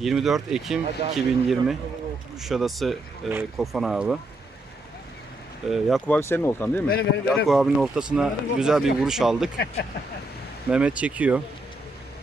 24 Ekim 2020 Kuşadası e, Kofan Avı. E, Yakup abi senin oltan değil mi? Benim, benim, Yakup benim. abinin oltasına güzel bir vuruş aldık. Mehmet çekiyor.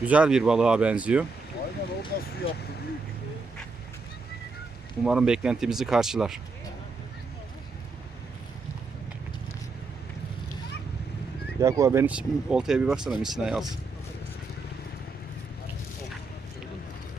Güzel bir balığa benziyor. Aynen orada su yaptı büyük. Umarım beklentimizi karşılar. Yakup abi benim oltaya bir baksana misinayı alsın.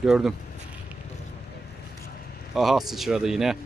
Gördüm. Aha sıçradı yine.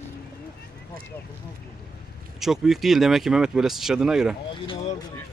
Çok büyük değil demek ki Mehmet böyle sıçradığına göre.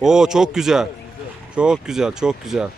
Oo çok güzel. Çok güzel, çok güzel.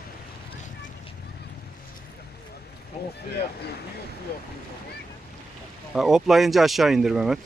Ha, oplayınca aşağı indir Mehmet.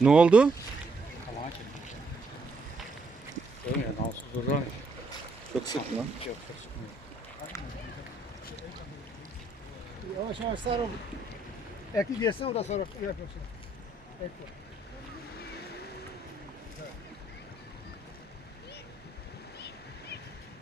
Ne oldu? Çok sıkma. Yavaş yavaş sar o. Ekli gelsin o da sonra yapıyorsun. Ekle.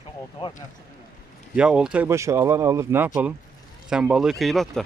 Çok olta var ne yapsın? Ya oltayı ver, alan alır ne yapalım? Sen balığı kıyılat da.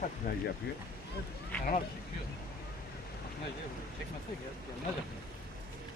Patinaj yapıyor. Arama çekiyor.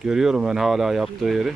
Görüyorum ben hala yaptığı yeri.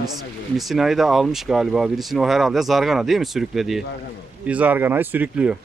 Mis, misinayı da almış galiba. Birisini o herhalde zargana değil mi sürüklediği? Bir zarganayı sürüklüyor.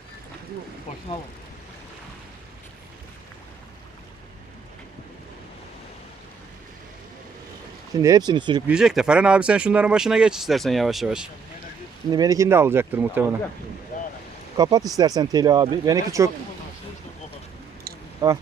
Şimdi hepsini sürükleyecek de. Ferhan abi sen şunların başına geç istersen yavaş yavaş. Şimdi benimkini de alacaktır muhtemelen. Kapat istersen teli abi. Benimki çok... Hah.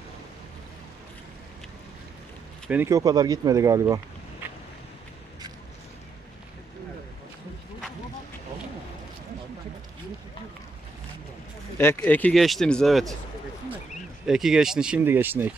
Benimki o kadar gitmedi galiba. Ek, eki geçtiniz evet. Eki geçtin şimdi geçtin ek.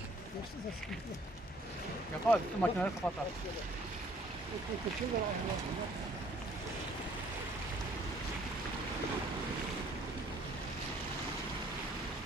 Yapar. Bütün makineleri kapatar.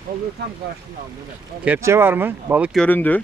Balığı tam karşına al Mehmet. Kepçe var mı? Balık göründü.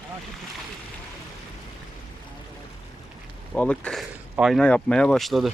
Balık ayna yapmaya başladı.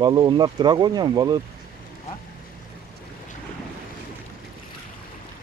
Balığı onlar Dragonya mı? Balığı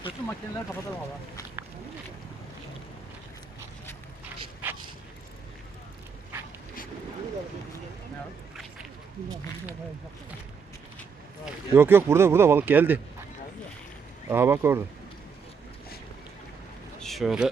Bütün makineleri kapatalım abi. Yok yok burada burada balık geldi. Aha bak orada. Şöyle.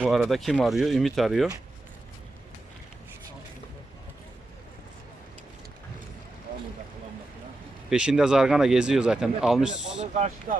Bu arada kim arıyor? Ümit arıyor. Peşinde zargana geziyor zaten. Almış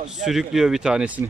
sürüklüyor bir tanesini.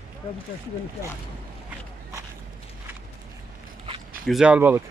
Güzel balık.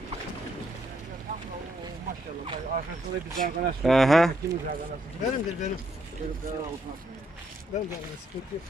Oo, Maşallah. Arkasında bir zargana Aha. Kimin zarganası? Benimdir benim. Benim zargana sıkıntı yok.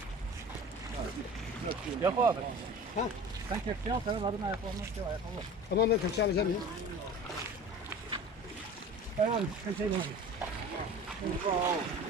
Yap abi. Ha? Sen kepçeyi al, senin adına ayak olmaz ki ayak olur. Tamam ben kepçe alacağım ya. Ben alayım, kepçeyi alayım.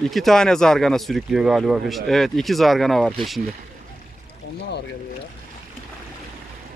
İki tane zargana sürüklüyor galiba peşinde. Evet iki zargana var peşinde. Onlar ağır geliyor ya.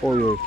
Oy oy.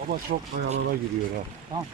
Baba çok kayalara giriyor ha. Tamam.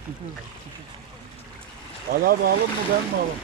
Ali abi alın mı ben mi alayım?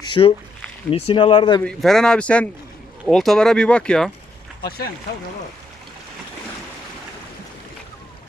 Şu misinalarda bir- Ferhan abi sen oltalara bir bak ya. İn, tabii olur.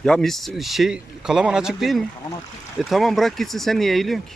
Ya mis şey kalaman açık değil mi? Tamam, E tamam bırak gitsin sen niye eğiliyorsun ki?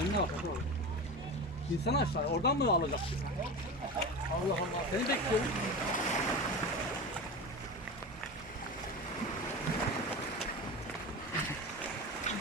önüne bak. hadi oğlum. İnsana aşağı, oradan mı alacaksın? Allah Allah, seni bekliyorum.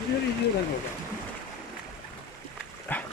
Gidiyor, gidiyor ben orada.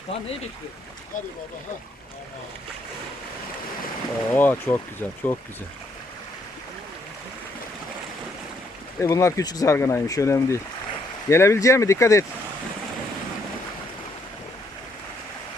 Daha neyi bekliyor? Hadi baba ha. Oo çok güzel çok güzel. E bunlar küçük zarganaymış önemli değil. Gelebileceğim mi? Dikkat et.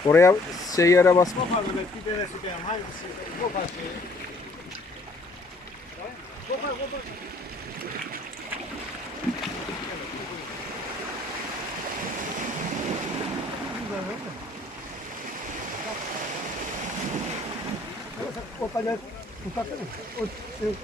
Oraya şey yere basma. Kopardı ben bir tanesi benim hangisi? Kopar şeyi. Kopar kopar. Kopar tutaklı mı? O şey.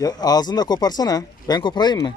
Ya ağzını da koparsana. Ben koparayım mı?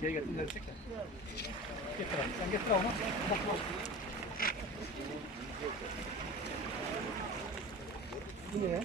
Şey getir, ileri çek de. Getir abi, sen getir onu. Bu ne ya?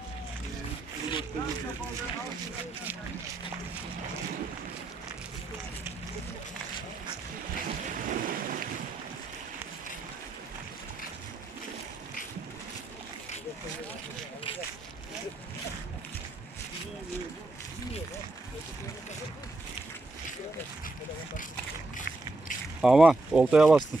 Aman oltaya bastın.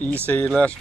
İyi seyirler.